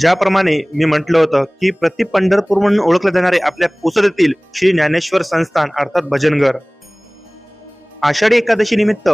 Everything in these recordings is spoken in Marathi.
ज्याप्रमाणे मी म्हटलं होतं की प्रति पंढरपूर म्हणून ओळखले जाणारे आपल्या पुसदतील श्री ज्ञानेश्वर संस्थान अर्थात भजनगर आषाढी एकादशी निमित्त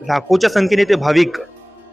लाखोच्या संख्येने ते भाविक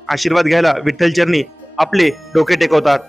आशीर्वाद घ्यायला विठ्ठलचरणी आपले डोके टेकवतात.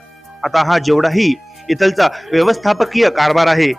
आता हा जेवढाही इथलचा व्यवस्थापकीय कारभार आहे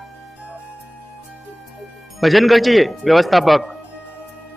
भजनगरचे व्यवस्थापक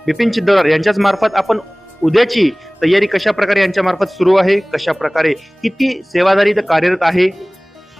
बिपिन चिद्दोरार यांच्याच मार्फत आपण उद्याची तयारी कशा प्रकारे यांच्या मार्फत सुरू आहे? कशा प्रकारे किती सेवादारी कार्यरत आहे?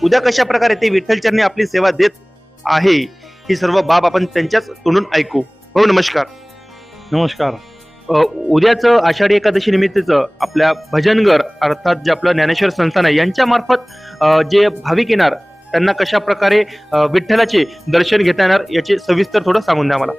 उद्या कशा प्रकारे ते विठ्ठलचरणी आपली सेवा देत आहे? ही सर्व बाब आपण त्यांच्याच तोंडून ऐकू. हो नमस्कार. नमस्कार. उद्याचं आषाढी एकादशी निमित्तचं आपल्या भजनगर अर्थात जे आपलं ज्ञानेश्वर संस्थान आहे यांच्या मार्फत जे भाविक येणार त्यांना कशा प्रकारे विठ्ठलाचे दर्शन घेता येणार याचे सविस्तर थोडं सांगून द्या मला.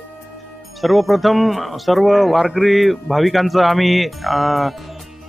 सर्वप्रथम सर्व वारकरी भाविकांचं आम्ही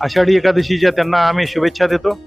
आषाढी एकादशीच्या त्यांना आम्ही शुभेच्छा देतो.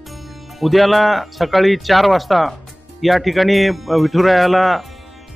उद्याला सकाळी चार वाजता या ठिकाणी विठुरायाला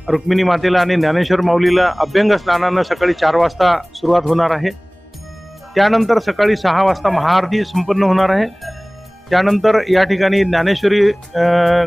रुक्मिणी मातेला आणि ज्ञानेश्वर माऊलीला अभ्यंग स्नानानं सकाळी चार वाजता सुरुवात होणार आहे. त्यानंतर सकाळी सहा वाजता महाआरती संपन्न होणार आहे. त्यानंतर या ठिकाणी ज्ञानेश्वरी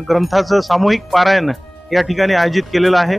ग्रंथाचं सामूहिक पारायण या ठिकाणी आयोजित केलेलं आहे.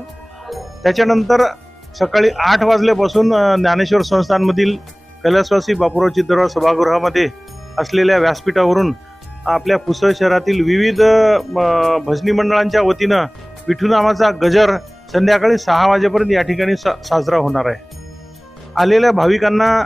त्याच्यानंतर सकाळी आठ वाजल्यापासून ज्ञानेश्वर संस्थानमधील कैलासवासी बापूराव चित्रराव सभागृहामध्ये असलेल्या व्यासपीठावरून आपल्या पुसळ शहरातील विविध भजनी मंडळांच्या वतीनं विठुनामाचा गजर संध्याकाळी सहा वाजेपर्यंत या ठिकाणी सा साजरा होणार आहे. आलेल्या भाविकांना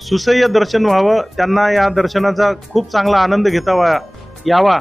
सुसह्य दर्शन व्हावं त्यांना या दर्शनाचा खूप चांगला आनंद घेतावा यावा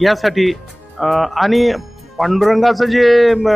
यासाठी आणि पांडुरंगाचं जे म,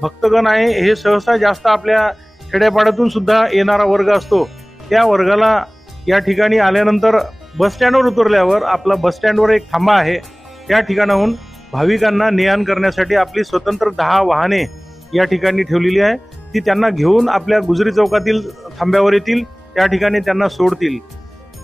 भक्तगण आहे हे सहसा जास्त आपल्या खेड्यापाड्यातून सुद्धा येणारा वर्ग असतो. त्या वर्गाला या ठिकाणी आल्यानंतर बसस्टँडवर उतरल्यावर आपला बसस्टँडवर एक थांबा आहे. त्या ठिकाणाहून भाविकांना ने-आण करण्यासाठी आपली स्वतंत्र दहा वाहने या ठिकाणी ठेवलेली आहे. ती त्यांना घेऊन आपल्या गुजरी चौकातील थांब्यावर येतील त्या ठिकाणी त्यांना सोडतील.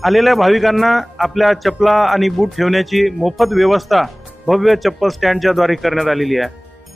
आलेल्या भाविकांना आपल्या चपला आणि बूट ठेवण्याची मोफत व्यवस्था भव्य चप्पल स्टँडच्या द्वारे करण्यात आलेली आहे.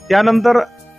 त्यानंतर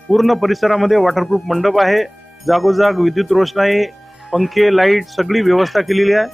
पूर्ण परिसरामध्ये वॉटरप्रूफ मंडप आहे. जागोजाग विद्युत रोषणाई पंखे लाइट सगळी व्यवस्था केलेली आहे.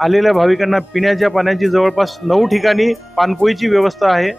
आलेल्या भाविकांना पिण्याच्या पाण्याची जवळपास नऊ ठिकाणी पाणपोईची व्यवस्था आहे.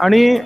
आणि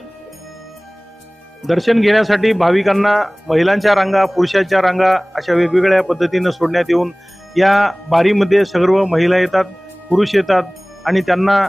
दर्शन घेण्यासाठी भाविकांना महिलांच्या रांगा पुरुषांच्या रांगा अशा वेगवेगळ्या पद्धतीनं सोडण्यात येऊन या बारीमध्ये सर्व महिला येतात पुरुष येतात आणि त्यांना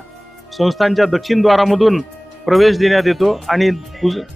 संस्थांच्या दक्षिण द्वारामधून प्रवेश देण्यात येतो आणि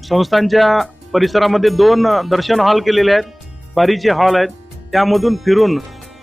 संस्थांच्या परिसरामध्ये दोन दर्शन हॉल केलेले आहेत बारीचे हॉल आहेत. त्यामधून फिरून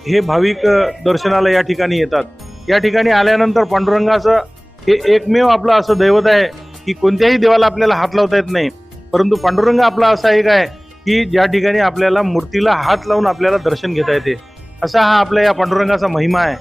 हे भाविक दर्शनाला या ठिकाणी येतात. या ठिकाणी आल्यानंतर पांडुरंगाचं हे एकमेव आपलं असं दैवत आहे की कोणत्याही देवाला आपल्याला हात लावता येत नाही. परंतु पांडुरंग आपला असा एक आहे की ज्या ठिकाणी आपल्याला मूर्तीला हात लावून आपल्याला दर्शन घेता येते असा हा आपल्या या पांडुरंगाचा महिमा आहे.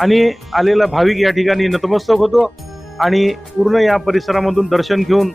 आणि आलेला भाविक या ठिकाणी नतमस्तक होतो. आणि पूर्ण या परिसरामधून दर्शन घेऊन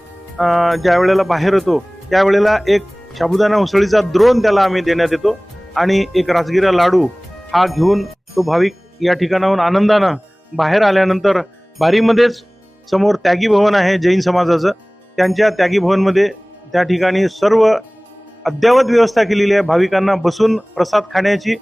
ज्या वेळेला बाहेर येतो त्यावेळेला एक शाबुदाना उसळीचा द्रोण त्याला आम्ही देण्यात येतो आणि एक राजगिरा लाडू हा घेऊन तो भाविक या ठिकाणाहून आनंदानं बाहेर आल्यानंतर बारीमध्येच समोर त्यागी भवन आहे जैन समाजाचं. त्यांच्या त्यागी भवनमध्ये त्या ठिकाणी सर्व अद्ययावत व्यवस्था केलेली आहे. भाविकांना बसून प्रसाद खाण्याची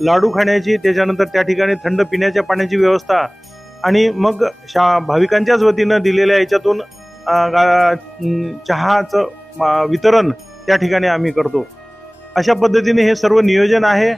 लाडू खाण्याची त्याच्यानंतर त्या ठिकाणी थंड पिण्याच्या पाण्याची व्यवस्था आणि मग शा भाविकांच्याच वतीनं दिलेल्या याच्यातून चहाचं वितरण त्या ठिकाणी आम्ही करतो. अशा पद्धतीने हे सर्व नियोजन आहे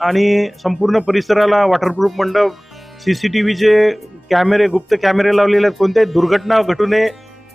आणि संपूर्ण परिसराला वॉटरप्रूफ मंडप सी सी टी व्हीचे कॅमेरे गुप्त कॅमेरे लावलेले आहेत. कोणत्याही दुर्घटना घटू नये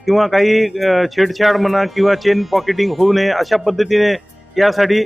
किंवा काही छेडछाड म्हणा किंवा चेन पॉकेटिंग होऊ नये अशा पद्धतीने यासाठी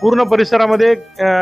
पूर्ण परिसरामध्ये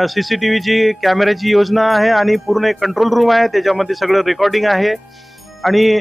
सी सी टी व्हीची कॅमेऱ्याची योजना आहे आणि पूर्ण एक कंट्रोल रूम आहे. त्याच्यामध्ये सगळं रेकॉर्डिंग आहे. आणि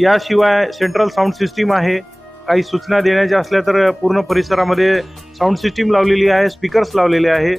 याशिवाय सेंट्रल साऊंड सिस्टीम आहे. काही सूचना देण्याच्या असल्या तर पूर्ण परिसरामध्ये साऊंड सिस्टीम लावलेली आहे स्पीकर्स लावलेले आहे.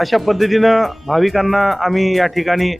अशा पद्धतीनं भाविकांना आम्ही या ठिकाणी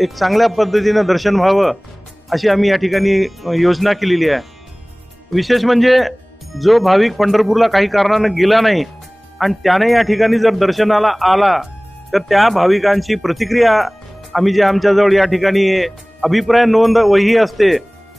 एक चांगल्या पद्धतीनं दर्शन व्हावं अशी आम्ही या ठिकाणी योजना केलेली आहे. विशेष म्हणजे जो भाविक पंढरपूरला काही कारणानं गेला नाही आणि त्याने या ठिकाणी जर दर्शनाला आला तर त्या भाविकांची प्रतिक्रिया आम्ही जे आमच्याजवळ या ठिकाणी अभिप्राय नोंद वही असते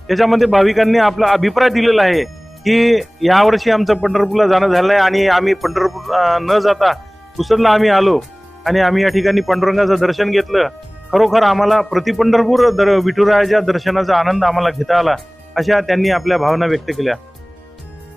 त्याच्यामध्ये भाविकांनी आपला अभिप्राय दिलेला आहे की यावर्षी आमचं पंढरपूरला जाणं झालं आहे आणि आम्ही पंढरपूर न जाता पुसदला आम्ही आलो आणि आम्ही या ठिकाणी पांडुरंगाचं दर्शन घेतलं. खरोखर आम्हाला प्रतिपंढरपूर दर विठुरायाच्या दर्शनाचा आनंद आम्हाला घेता आला अशा त्यांनी आपल्या भावना व्यक्त केल्या.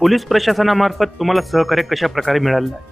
पोलीस प्रशासनामार्फत तुम्हाला सहकार्य कशा प्रकारे मिळालं आहे?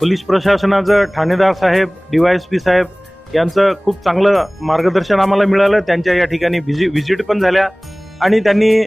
पोलीस प्रशासनाचं ठाणेदार साहेब डीवायएसपी साहेब यांचं खूप चांगलं मार्गदर्शन आम्हाला मिळालं. त्यांच्या या ठिकाणी व्हिजि व्हिजिट पण झाल्या. आणि त्यांनी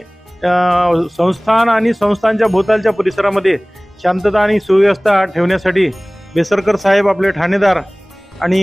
संस्थान आणि संस्थांच्या भोवतालच्या परिसरामध्ये शांतता आणि सुव्यवस्था ठेवण्यासाठी बेसरकर साहेब आपले ठाणेदार आणि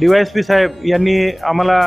डीवायएसपी साहेब यांनी आम्हाला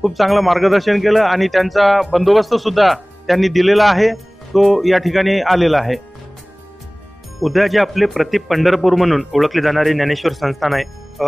खूप चांगलं मार्गदर्शन केलं आणि त्यांचा बंदोबस्तसुद्धा त्यांनी दिलेला आहे. तो या ठिकाणी आलेला आहे. उद्या जे आपले प्रति पंढरपूर म्हणून ओळखले जाणारे ज्ञानेश्वर संस्थान आहे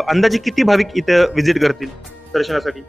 अंदाजे किती भाविक इथं व्हिजिट करतील दर्शनासाठी?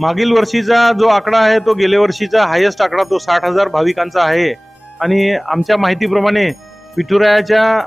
मागील वर्षीचा जो आकडा आहे तो गेल्या वर्षीचा हायेस्ट आकडा तो साठ हजार भाविकांचा आहे. आणि आमच्या माहितीप्रमाणे विठुरायाच्या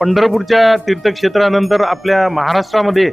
पंढरपूरच्या तीर्थक्षेत्रानंतर आपल्या महाराष्ट्रामध्ये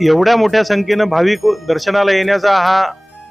एवढ्या मोठ्या संख्येनं भाविक दर्शनाला येण्याचा हा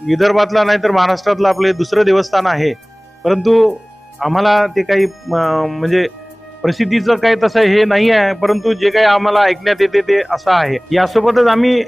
विदर्भातला नाही तर महाराष्ट्रातलं आपले दुसरं देवस्थान आहे. परंतु आम्हाला ते काही म्हणजे प्रसिद्धीचं काही तसं हे नाही आहे परंतु जे काही आम्हाला ऐकण्यात येते ते असं आहे. यासोबतच आम्ही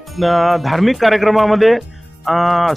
धार्मिक कार्यक्रमामध्ये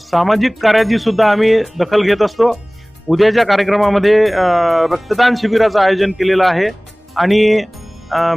सामाजिक कार्याची सुद्धा आम्ही दखल घेत असतो. उद्याच्या कार्यक्रमामध्ये रक्तदान शिबिराचं आयोजन केलेलं आहे आणि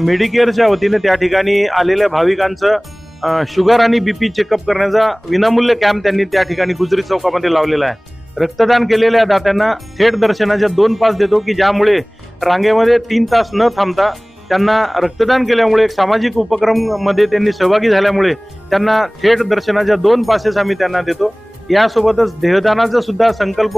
मेडिकेअरच्या वतीने त्या ठिकाणी आलेल्या भाविकांचं शुगर आणि बीपी चेकअप करण्याचा विनामूल्य कॅम्प त्यांनी त्या ठिकाणी गुजरी चौकामध्ये लावलेला आहे. रक्तदान केलेल्या दात्यांना थेट दर्शनाच्या दोन पास देतो की ज्यामुळे रांगेमध्ये तीन तास न थांबता त्यांना रक्तदान केल्यामुळे एक सामाजिक उपक्रममध्ये त्यांनी सहभागी झाल्यामुळे त्यांना थेट दर्शनाच्या दोन पासेस आम्ही त्यांना देतो. यासोबतच देहदानाचा सुद्धा संकल्प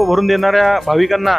भरून देणाऱ्या भाविकांना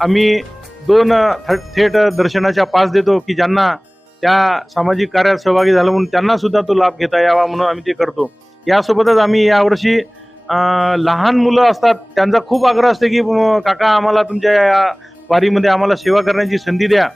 आम्ही दोन थ- थेट दर्शनाच्या पास देतो की ज्यांना त्या सामाजिक कार्यात सहभागी झालं म्हणून त्यांना सुद्धा तो लाभ घेता यावा म्हणून आम्ही ते करतो. यासोबतच आम्ही यावर्षी लहान मुलं असतात त्यांचा खूप आग्रह असते की काका आम्हाला तुमच्या या वारीमध्ये आम्हाला सेवा करण्याची संधी द्या.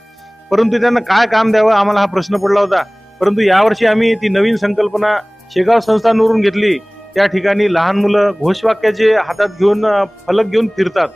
परंतु त्यांना काय काम द्यावं आम्हाला हा प्रश्न पडला होता. परंतु यावर्षी आम्ही ती नवीन संकल्पना शेगाव संस्थांवरून घेतली. त्या ठिकाणी लहान मुलं घोषवाक्याचे हातात घेऊन फलक घेऊन फिरतात.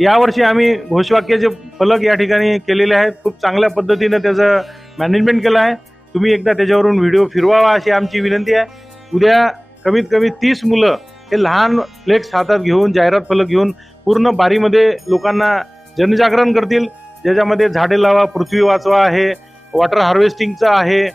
यावर्षी आम्ही घोषवाक्याचे फलक या ठिकाणी केलेले आहेत. खूप चांगल्या पद्धतीनं त्याचं मॅनेजमेंट केलं आहे. तुम्ही एकदा त्याच्यावरून व्हिडिओ फिरवावा अशी आमची विनंती आहे. उद्या कमीत कमी तीस मुलं हे लहान फ्लेक्स हातात घेऊन जाहिरात फलक घेऊन पूर्ण बारीमध्ये लोकांना जनजागरण करतील. ज्याच्यामध्ये झाडे लावा पृथ्वी वाचवा आहे वॉटर हार्वेस्टिंगचं आहे.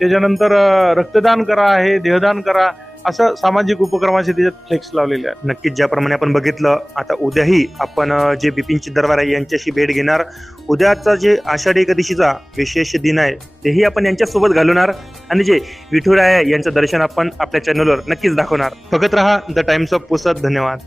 त्याच्यानंतर रक्तदान करा आहे देहदान करा. असं सामाजिक उपक्रमाचे त्याच्यात फ्लेक्स लावलेले आहेत. नक्कीच ज्याप्रमाणे आपण बघितलं आता उद्याही आपण जे बिपिन चिद्दरवार आहे यांच्याशी भेट घेणार. उद्याचा जे आषाढी एकादशीचा विशेष दिन आहे तेही आपण यांच्यासोबत घालवणार. आणि जे विठुराया यांचं दर्शन आपण आपल्या चॅनलवर नक्कीच दाखवणार. बघत रहा द टाइम्स ऑफ पुसत धन्यवाद.